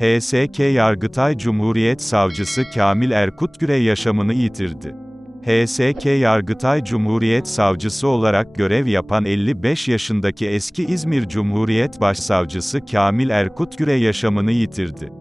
HSK Yargıtay Cumhuriyet Savcısı Kamil Erkutgüre yaşamını yitirdi. HSK Yargıtay Cumhuriyet Savcısı olarak görev yapan 55 yaşındaki eski İzmir Cumhuriyet Başsavcısı Kamil Erkutgüre yaşamını yitirdi.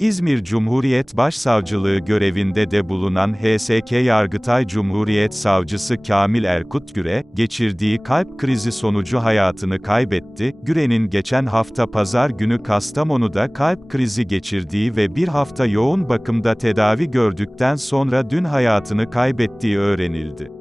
İzmir Cumhuriyet Başsavcılığı görevinde de bulunan HSK Yargıtay Cumhuriyet Savcısı Kamil Erkut Güre, geçirdiği kalp krizi sonucu hayatını kaybetti. Güre'nin geçen hafta pazar günü Kastamonu'da kalp krizi geçirdiği ve bir hafta yoğun bakımda tedavi gördükten sonra dün hayatını kaybettiği öğrenildi.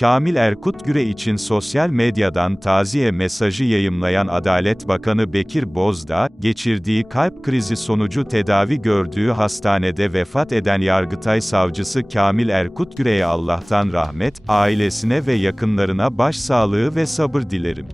Kamil Erkut Güre için sosyal medyadan taziye mesajı yayımlayan Adalet Bakanı Bekir Bozdağ, geçirdiği kalp krizi sonucu tedavi gördüğü hastanede vefat eden Yargıtay Savcısı Kamil Erkut Güre'ye Allah'tan rahmet, ailesine ve yakınlarına başsağlığı ve sabır dilerim.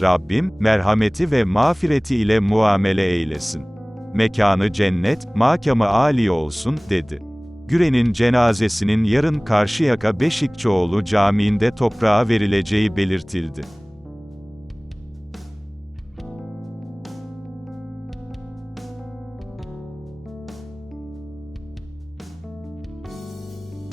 Rabbim, merhameti ve mağfireti ile muamele eylesin. Mekanı cennet, makamı âli olsun, dedi. Güren'in cenazesinin yarın Karşıyaka Beşikçioğlu Camii'nde toprağa verileceği belirtildi.